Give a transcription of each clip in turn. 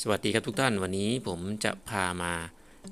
สวัสดีครับทุกท่านวันนี้ผมจะพามา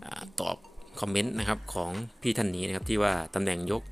อตอบคอมเมนต์นะครับของพี่ท่านนี้นะครับที่ว่าตำแหน่งยก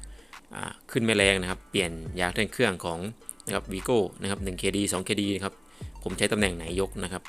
ขึ้นไม่แรงนะครับ เปลี่ยนยางเทิร์นเครื่องของนะครับวีโก้นะครับ 1KD 2KD นะครับผมใช้ตำแหน่งไหนยกนะครับ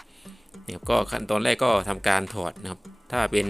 นะครับก็ขั้นตอนแรกก็ทำการถอดนะครับ ถ้าเป็น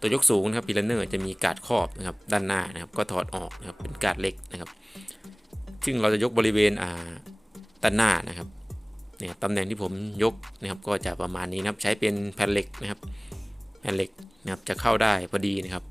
ตัวยกสูงนะครับพีลันเนอร์จะมีกาดครอบนะครับด้านหน้านะครับ ก็ถอดออกนะครับเป็นกาดเล็กนะครับ ซึ่งเราจะยกบริเวณด้านหน้านะครับ เนี่ยตำแหน่งที่ผมยกนะครับก็จะประมาณนี้นะครับใช้เป็นแผ่นเหล็กนะครับแผ่นเหล็กนะครับจะเข้าได้พอดีนะครับ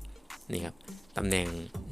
นี่ครับตำแหน่ง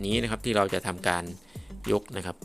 นี้นะครับที่เราจะทำการยกนะครับ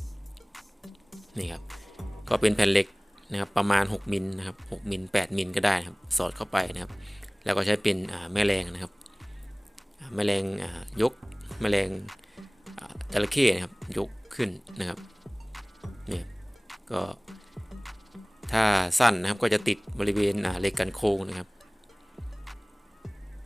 นี่ครับก็เป็นแผ่นเหล็กนะครับประมาณ 6มิลนะครับ6มิล8มิลก็ได้นะครับสอดเข้าไปนะครับ แล้วก็ใช้เป็นแม่แรงนะครับ แม่แรงยกแม่แรงจระเข้นะครับยกขึ้นนะครับเนี่ยก็ ถ้าสั้นนะครับก็จะติดบริเวณเหล็กกันโค้งนะครับ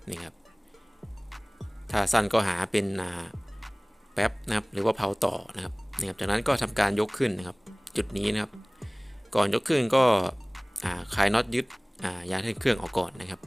นี่ครับ ถ้าสั้นก็หาเป็นแป๊บนะครับหรือว่าเผาต่อนะครับนี่ครับจากนั้นก็ทำการยกขึ้นนะครับ จุดนี้นะครับ ก่อนยกขึ้นก็คลายน็อตยึดยางเท่นเครื่องออกก่อนนะครับ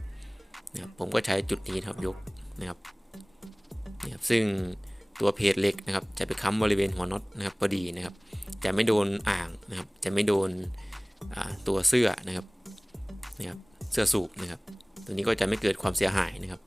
นะครับ ผมก็ใช้จุดนี้นครับยกนะครับนี่ครับซึ่งตัวเพจเหล็กนะครับ จะไปค้ำบริเวณหัวน็อตนะครับพอดีนะครับ จะไม่โดนอ่างนะครับ จะไม่โดน ตัวเสื้อนะครับนะครับเสื้อสูบนะครับ ตัวนี้ก็จะไม่เกิดความเสียหายนะครับ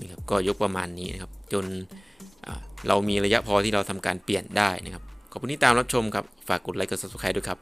นี่ครับก็ยกประมาณนี้นะครับจนเรามีระยะพอที่เราทำการเปลี่ยนได้นะครับขอบคุณที่ตามรับชมครับฝากกดไลค์กด subscribe ด้วยครับ